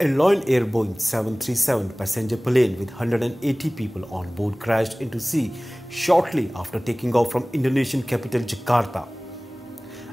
A Lion Air Boeing 737 passenger plane with 180 people on board crashed into sea shortly after taking off from Indonesian capital Jakarta.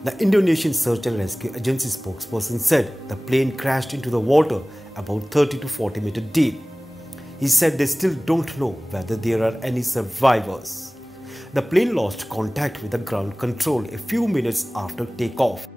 The Indonesian Search and Rescue Agency spokesperson said the plane crashed into the water about 30 to 40 meters deep. He said they still don't know whether there are any survivors. The plane lost contact with the ground control a few minutes after takeoff.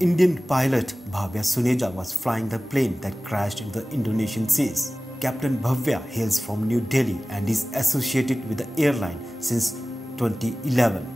Indian pilot Bhavya Suneja was flying the plane that crashed in the Indonesian seas. Captain Bhavya hails from New Delhi and is associated with the airline since 2011.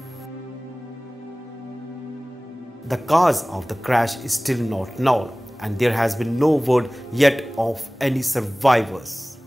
The cause of the crash is still not known and there has been no word yet of any survivors.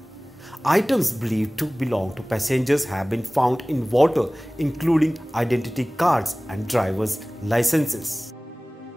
Items believed to belong to passengers have been found in water including identity cards and driver's licenses.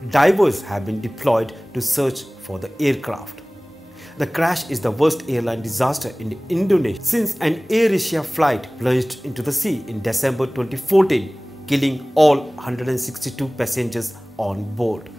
Divers have been deployed to search for the aircraft. The crash is the worst airline disaster in Indonesia since an AirAsia flight plunged into the sea in December 2014, killing all 162 passengers on board.